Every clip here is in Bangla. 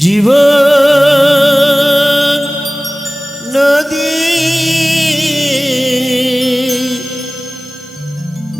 জীবন নদী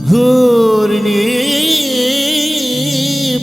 ঘূর্ণি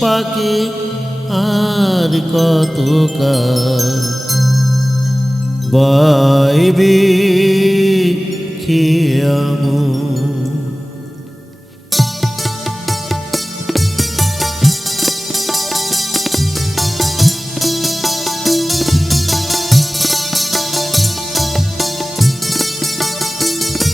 পাকে আর কত বাইবে খেয়ামু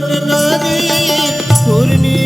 জীবন নদীর পূর্ণি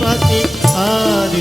পাতে আর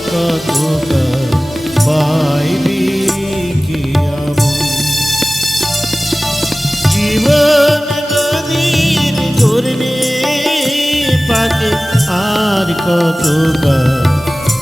কত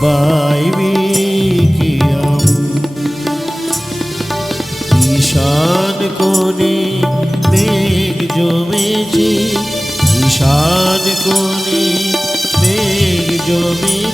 পাইবি কি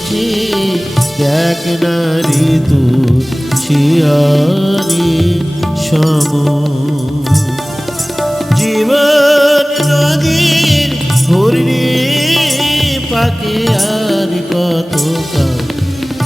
জমেছে দেখ না তু ছিয়ানি সম। জীবন নদীর ঘূর্ণি পাকে আর কত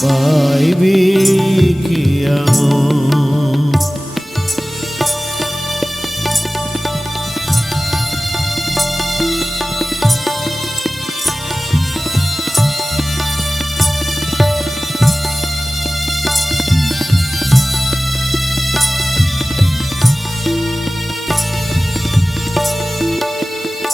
পাইবি কি আমন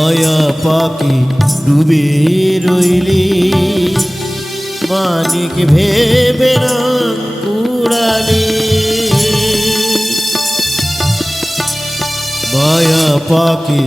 মায়া পাকে ডুবে রইলি। মানিক ভেবে রং কুড়ালি। মায়া পাকে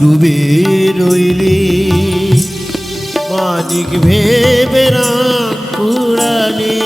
ডুবে রইলি। মানিক ভেবে রং কুড়ালি।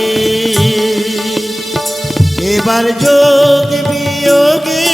এবার যোগ বিয়োগে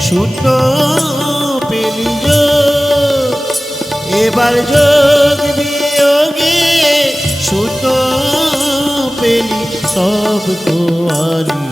শূন্য এবার যোগ বিয়োগে শূন্য পেলি, সব কোয়ারি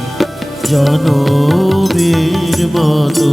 জনবের মতো।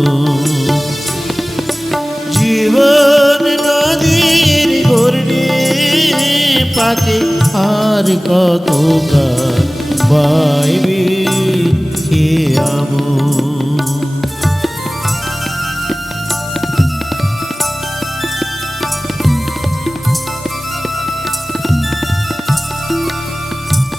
জীবন নদীর ঘূর্ণি পাকে আর কত বাইবি?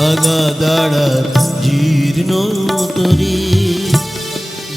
ভাঙা দাঁড়া জীর্ণ তরি।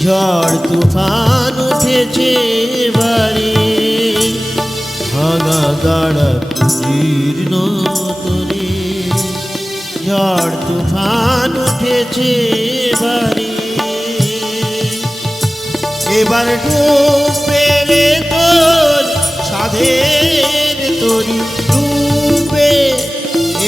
ঝড় তুফান উঠেছে বাড়ি ভাঙা দাঁড়া জীর্ণ তরি। ঝড় তুফান উঠেছে বাড়ি এবার ডুবে তোর সাধের তরি। ডুবে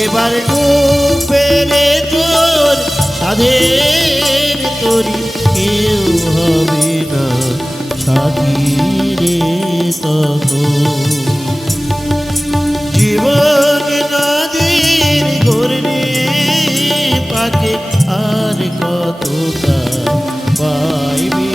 এবার ডুবে সাধের তরি কেউ হবে না সাথী রে তখন জীবন নদীর ঘূর্ণি পাকে আর কত কাল পাইবি?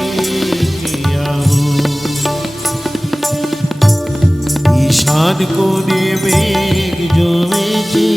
ঈশান কোণে মেঘ জমেছে,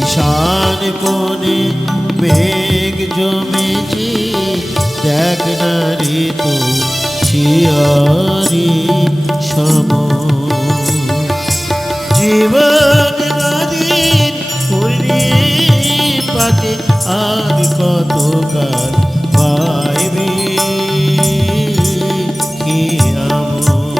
ঈশান কোণে বেগ জমেছি দেখ না রে তো চিয়ারি সম জীবন নদীর পাতে কত কাল